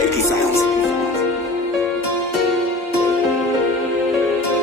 Check these out.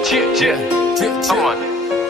Yeah, yeah, yeah, on.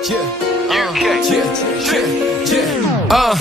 Yeah, UK. Uh, yeah, yeah, yeah. Uh,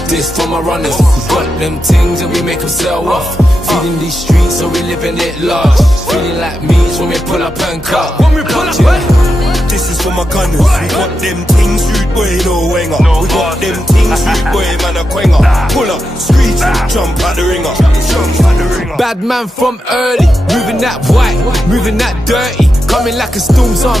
this for my runners. But them things that we make them sell uh. off. Feeling these streets, so we living it large. Feeling like me when we pull up and cut. When we pull up, yeah. This is for my gunners. We got them things, rude boy, no hanger. No we got them things, rude boy, man, a quenger. Pull up, screech, jump at the ringer. Jump at the Bad man from early, moving that white, moving that dirty. Coming like a storm, so I'm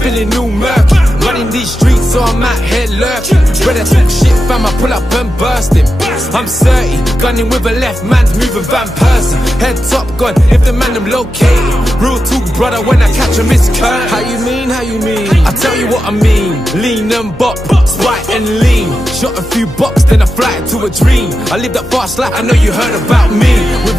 feeling all murky. Running these streets, so I'm out here lurking. Better talk shit, fam, I pull up and burst him. I'm 30, gunning with a left man's moving Van Persie. Head top gun, if the man I'm located. Real talk, brother, when I catch a miss curve. How you mean, how you mean? I tell you what I mean. Lean and bop, spite and lean. Shot a few bucks, then I fly to a dream. I live that fast life, I know you heard about me. With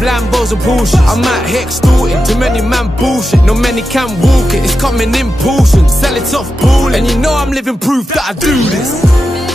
Lambos and Porsche, I'm out here extorting. Too many man bullshit, no many can walk it. It's coming in portion, sell it off pool. And you know I'm living proof that I do this.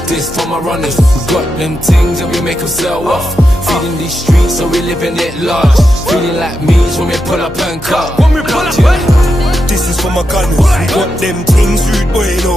This for my runners, we got them things that we make them sell off. Feeding these streets, so we living it large. Feeling like me's when we pull up and cut. When we pull up, Yeah. This is for my gunners. We got them things, rude boy. No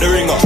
out the ringer.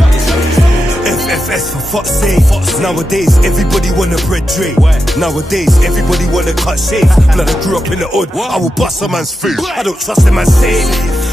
FFS for fuck's sake. Nowadays, everybody wanna bread Dre. Nowadays, everybody wanna cut shades. Blood, I grew up in the hood. I will bust a man's face. I don't trust a man's safe.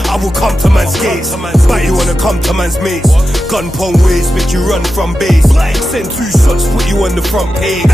I will come to man's gates. But you wanna come to man's mates. Gun pong ways make you run from base. Send two shots, put you on the front page.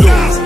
Look.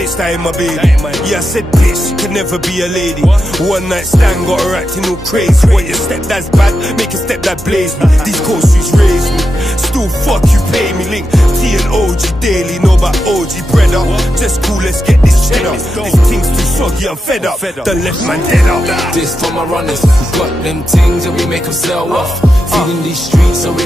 Told bitch that ain't my baby. Yeah, I said bitch, she could never be a lady. One night stand got her acting all crazy. What your stepdad's bad, make your stepdad blaze me. These cold streets raise me. Still fuck you pay me. Link T and OG daily, know about OG brother. Just cool, let's get this cheddar. This thing's too soggy, I'm fed up. Fed up. The left man dead up. This for my runners, we got them things and we make them sell uh. off. Feeding these streets, so we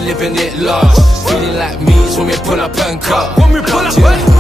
living it large. Feeling like me's when we pull up and cut. When we pull up, Yeah.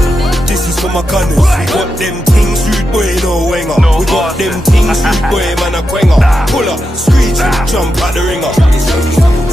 For my gunners. We got them things, rude boy, no winger. No we got them things, rude boy, man, a quenga. Pull up, screech, jump out the ringer.